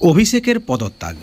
অভিষেকের পদত্যাগ।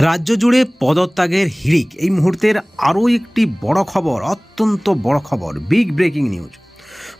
রাজ্য জুড়ে পদত্যাগের হিড়িক। এই মুহূর্তের আরও একটি বড় খবর, অত্যন্ত বড় খবর বিগ ব্রেকিং নিউজ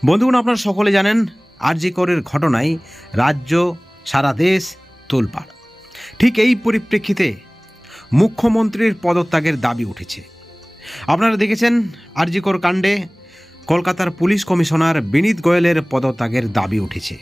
বন্ধুগণ, আপনারা সকলে জানেন আরজিকরের ঘটনায় রাজ্য, সারা দেশ তোলপাড়। ঠিক এই পরিপ্রেক্ষিতে মুখ্যমন্ত্রীর পদত্যাগের দাবি উঠেছে। আপনারা দেখেছেন আরজিকর কাণ্ডে কলকাতার পুলিশ কমিশনার বিনীত গোয়েলের পদত্যাগের দাবি উঠেছে।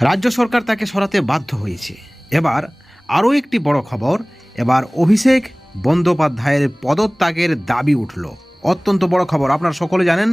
রাজ্য সরকার তাকে সরাতে বাধ্য হয়েছে। এবার আরও একটি বড় খবর, এবার অভিষেক বন্দ্যোপাধ্যায়ের পদত্যাগের দাবি উঠল। অত্যন্ত বড় খবর, আপনারা সকলে জানেন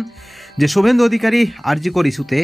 যে শুভেন্দু অধিকারী আরজিকর ইস্যুতে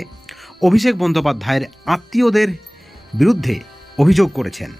অভিষেক বন্দ্যোপাধ্যায়ের আত্মীয়দের বিরুদ্ধে অভিযোগ করেছেন।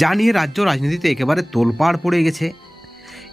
যা নিয়ে রাজ্য রাজনীতিতে একেবারে তোলপাড় পড়ে গেছে।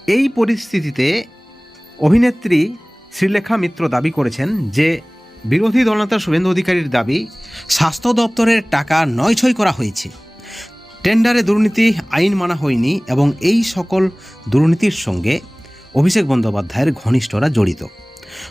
এই পরিস্থিতিতে অভিনেত্রী শ্রীলেখা মিত্র দাবি করেছেন যে বিরোধী দলনেতা শুভেন্দু অধিকারীর দাবি, স্বাস্থ্য দপ্তরের টাকা নয়ছয় করা হয়েছে। টেন্ডারে দুর্নীতি আইন মানা হয়নি এবং এই সকল দুর্নীতির সঙ্গে অভিষেক বন্দ্যোপাধ্যায়ের ঘনিষ্ঠরা জড়িত।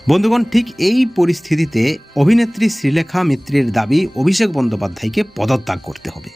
বন্ধুগণ, ঠিক এই পরিস্থিতিতে অভিনেত্রী শ্রীলেখা মিত্রের দাবি অভিষেক বন্দ্যোপাধ্যায়কে পদত্যাগ করতে হবে।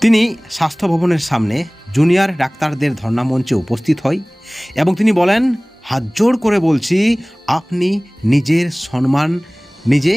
তিনি স্বাস্থ্য ভবনের সামনে জুনিয়র ডাক্তারদের ধর্ণামঞ্চে উপস্থিত হয় এবং তিনি বলেন, হাত জোর করে বলছি, আপনি নিজের সম্মান নিজে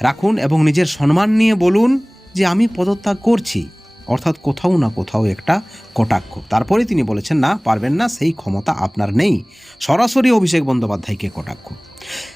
রাখুন এবং নিজের সম্মান নিয়ে বলুন যে আমি পদত্যাগ করছি। অর্থাৎ কোথাও না কোথাও একটা কটাক্ষ। তারপরে তিনি বলেছেন, না, পারবেন না, সেই ক্ষমতা আপনার নেই। সরাসরি অভিষেক বন্দ্যোপাধ্যায়কে কটাক্ষ।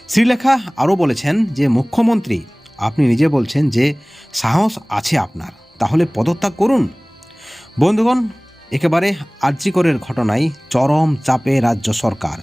শ্রীলেখা আরও বলেছেন যে, মুখ্যমন্ত্রী, আপনি নিজে বলছেন যে, সাহস আছে আপনার। তাহলে পদত্যাগ করুন। বন্ধুগণ, একেবারে আর্যিকরের ঘটনায় চরম চাপে রাজ্য সরকার।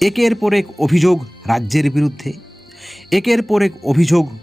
একের পর এক অভিযোগ রাজ্যের বিরুদ্ধে, একের পর এক অভিযোগ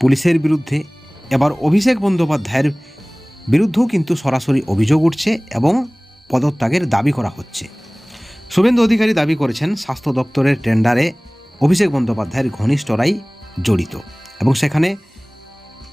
পুলিশের বিরুদ্ধে। এবার অভিষেক বন্দ্যোপাধ্যায়ের বিরুদ্ধেও কিন্তু সরাসরি অভিযোগ উঠছে এবং পদত্যাগের দাবি করা হচ্ছে। শুভেন্দু অধিকারী দাবি করেছেন, স্বাস্থ্য দপ্তরের টেন্ডারে অভিষেক বন্দ্যোপাধ্যায়ের ঘনিষ্ঠরাই জড়িত এবং সেখানে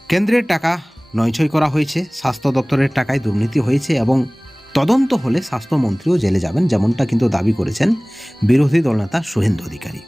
কেন্দ্রের টাকা নয়ছয় করা হয়েছে, স্বাস্থ্য দপ্তরের টাকায় দুর্নীতি হয়েছে এবং তদন্ত হলে স্বাস্থ্যমন্ত্রীও জেলে যাবেন যেমনটা কিন্তু দাবি করেছেন বিরোধী দলনেতা শুভেন্দু অধিকারী।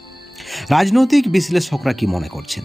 রাজনৈতিক বিশ্লেষকরা কি মনে করছেন?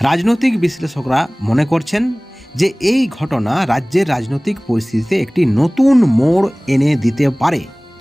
রাজনৈতিক বিশ্লেষকরা মনে করছেন যে এই ঘটনা রাজ্যের রাজনৈতিক পরিস্থিতিতে একটি নতুন মোড় এনে দিতে পারে।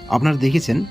আপনারা দেখেছেন,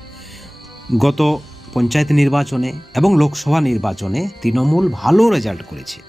গত পঞ্চায়েত নির্বাচনে এবং লোকসভা নির্বাচনে তৃণমূল ভালো রেজাল্ট করেছে।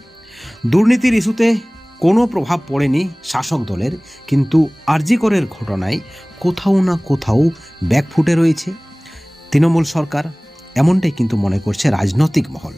দুর্নীতির ইস্যুতে কোনো প্রভাব পড়েনি শাসক দলের, কিন্তু আরজিকরের ঘটনায় কোথাও না কোথাও ব্যাকফুটে রয়েছে। তৃণমূল সরকার এমনটাই কিন্তু মনে করছে রাজনৈতিক মহল।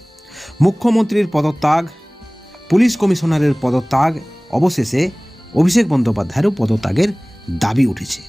মুখ্যমন্ত্রীর পদত্যাগ, পুলিশ কমিশনারের পদত্যাগ অবশেষে অভিষেক বন্দ্যোপাধ্যায়েরও পদত্যাগের দাবি উঠেছে।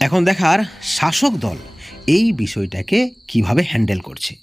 এখন দেখার শাসক দল এই বিষয়টাকে কীভাবে হ্যান্ডেল করছে।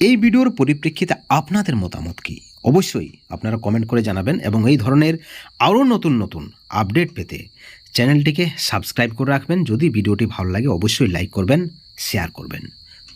এই ভিডিওর পরিপ্রেক্ষিতে আপনাদের মতামত কি? অবশ্যই আপনারা কমেন্ট করে জানাবেন এবং এই ধরনের আরও নতুন নতুন আপডেট পেতে চ্যানেলটিকে সাবস্ক্রাইব করে রাখবেন। যদি ভিডিওটি ভালো লাগে অবশ্যই লাইক করবেন, শেয়ার করবেন।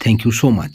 Thank you so much.